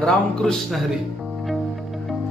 रामकृष्ण हरी.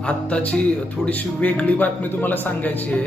आत्ताची थोडीशी वेगळी बातमी तुम्हाला सांगायची आहे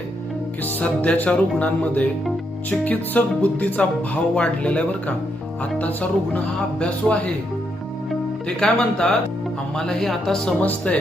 की सध्याच्या रुग्णांमध्ये चिकित्सक बुद्धीचा भाव वाढलेला आहे बरं का. आत्ताचा रुग्ण हा अभ्यासू आहे. ते काय म्हणतात? आम्हाला हे आता समजतंय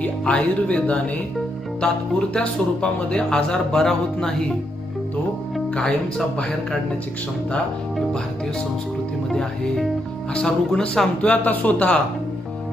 की आयुर्वेदाने तात्पुरत्या स्वरूपामध्ये आजार बरा होत नाही. तो कायमचा बाहेर काढण्याची क्षमता भारतीय संस्कृतीमध्ये आहे. असा रुग्ण सांगतोय आता स्वतः.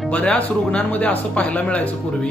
बऱ्याच रुग्णांमध्ये असं पाहायला मिळायचं पूर्वी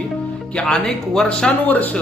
की अनेक वर्षानुवर्ष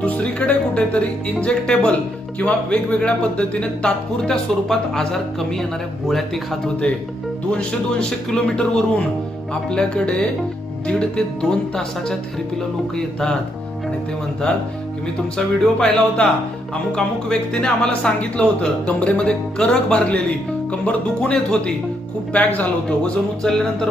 दुसरीकडे कुठेतरी इंजेक्टेबल किंवा वेगवेगळ्या पद्धतीने तात्पुरत्या स्वरूपात आजार कमी येणाऱ्या गोळ्या ते खात होते. दोनशे दोनशे किलोमीटर वरून आपल्याकडे दीड ते दोन तासाच्या थेरपीला लोक येतात. आणि ते म्हणतात की मी तुमचा व्हिडिओ पाहिला होता. अमुक अमुक व्यक्तीने आम्हाला सांगितलं होतं. कमरेमध्ये करक भरलेली कंबर दुखून येत होती. खूप पॅक झालं होतं. वजन उचलल्यानंतर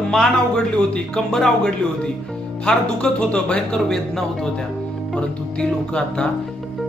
मान अवघडली होती कंबर अवघडली होती. फार दुखत होतं भयंकर वेदना होत होत्या. परंतु ती लोक आता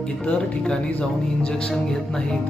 इतर ठिकाणी जाऊन इंजेक्शन घेत नाहीत.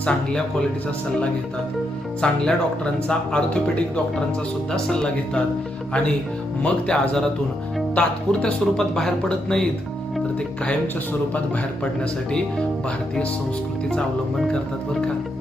चांगल्या क्वालिटीचा सल्ला घेतात. चांगल्या डॉक्टरांचा ऑर्थोपेडिक डॉक्टरांचा सुद्धा सल्ला घेतात. आणि मग त्या आजारातून तात्पुरत्या स्वरूपात बाहेर पडत नाहीत. तर ते कायमच्या स्वरूपात बाहेर पडण्यासाठी भारतीय संस्कृतीचा अवलंबन करतात बरं का.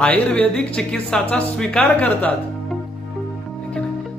आयुर्वेदिक चिकित्साचा स्वीकार करतात.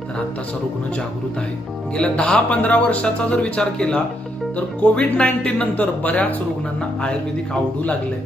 तर आताचा रुग्ण जागृत आहे. गेल्या दहा पंधरा वर्षाचा जर विचार केला तर कोविड नाईन्टीन नंतर बऱ्याच रुग्णांना आयुर्वेदिक आवडू लागले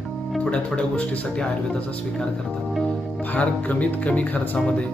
थोड्या थोड्या गोष्टीसाठी आयुर्वेदाचा स्वीकार करतात. फार कमीत कमी खर्चामध्ये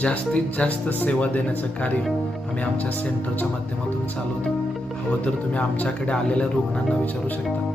जास्तीत जास्त सेवा देण्याचं कार्य आम्ही आमच्या सेंटरच्या माध्यमातून चालवतो. हवं तर तुम्ही आमच्याकडे आलेल्या रुग्णांना विचारू शकता.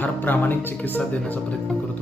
फार प्रामाणिक चिकित्सा देण्याचा प्रयत्न करतो.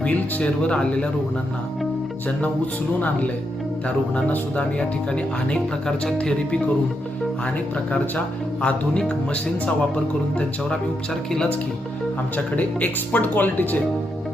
व्हीलचेअरवर आलेल्या रुग्णांना ज्यांना उचलून आणलंय त्या रुग्णांना सुद्धा आम्ही या ठिकाणी अनेक प्रकारच्या थेरपी करून अनेक प्रकारच्या आधुनिक मशीनचा वापर करून त्यांच्यावर आम्ही उपचार केलाच की आमच्याकडे एक्सपर्ट क्वालिटीचे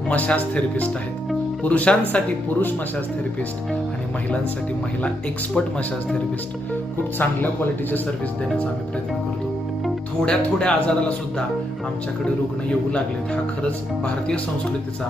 मशाज थेरपिस्ट आहेत. पुरुषांसाठी पुरुष मशाज थेरपिस्ट आणि महिलांसाठी महिला एक्सपर्ट मशाज थेरपिस्ट खूप चांगल्या क्वालिटीचे सर्व्हिस देण्याचा आम्ही प्रयत्न करतो. थोड्या थोड्या आजाराला सुद्धा आमच्याकडे रुग्ण येऊ लागलेत. हा खरंच भारतीय संस्कृतीचा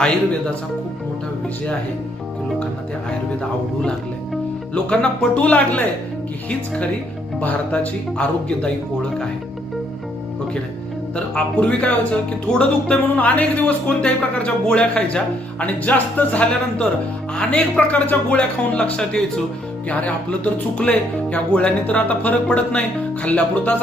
आयुर्वेदाचा खूप मोठा विजय आहे की लोकांना ते आयुर्वेद आवडू लागले लोकांना पटू लागलंय की हीच खरी भारताची आरोग्यदायी ओळख आहे. हो ओके नाही? तर पूर्वी काय व्हायचं की थोडं दुखतंय म्हणून अनेक दिवस कोणत्याही प्रकारच्या गोळ्या खायच्या आणि जास्त झाल्यानंतर अनेक प्रकारच्या गोळ्या खाऊन लक्षात यायचं की अरे आपलं तर चुकलंय. या गोळ्यांनी तर आता फरक पडत नाही. खाल्ल्यापुरताच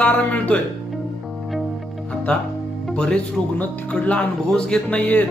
आराम मिळतोय. आता बरेच रुग्ण तिकडला अनुभवच घेत नाहीयेत.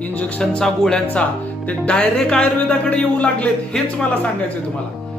इंजेक्शनचा गोळ्यांचा ते डायरेक्ट आयुर्वेदाकडे येऊ लागलेत. हेच मला सांगायचंय तुम्हाला.